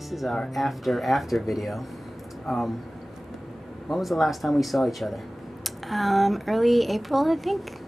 This is our after after video. Um, when was the last time we saw each other? Um, early April, I think.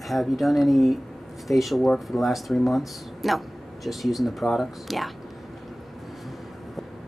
Have you done any facial work for the last three months? No. Just using the products? Yeah.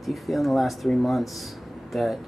Do you feel in the last three months that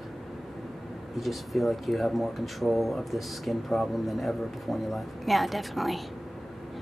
you just feel like you have more control of this skin problem than ever before in your life? Yeah, definitely.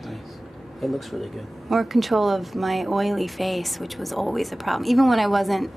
Nice. It looks really good. More control of my oily face, which was always a problem. Even when I wasn't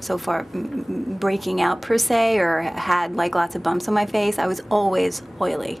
so far breaking out per se or had like lots of bumps on my face, I was always oily.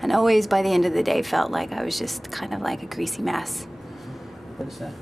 And always by the end of the day felt like I was just kind of like a greasy mess. What is that?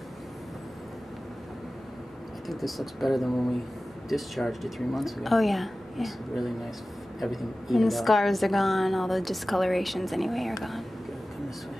I think this looks better than when we discharged it three months ago. Oh, yeah. Yeah. It's really nice. Everything And the out. scars are gone, all the discolorations anyway are gone. Good, come this way.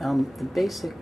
Um, the basic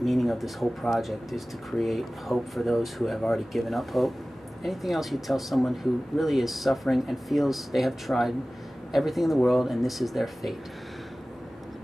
meaning of this whole project is to create hope for those who have already given up hope. Anything else you tell someone who really is suffering and feels they have tried everything in the world and this is their fate?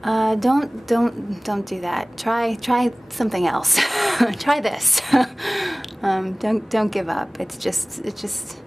Uh, don't don't don't do that. Try try something else. try this. um, don't don't give up. It's just it's just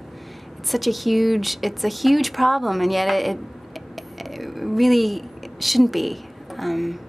it's such a huge it's a huge problem, and yet it, it, it really shouldn't be. Um,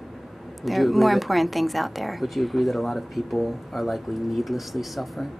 there are more that- important things out there. Would you agree that a lot of people are likely needlessly suffering?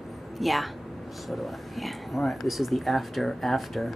Yeah, So do I. yeah. All right, this is the after after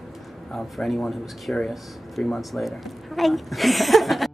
um, for anyone who was curious three months later. Hi.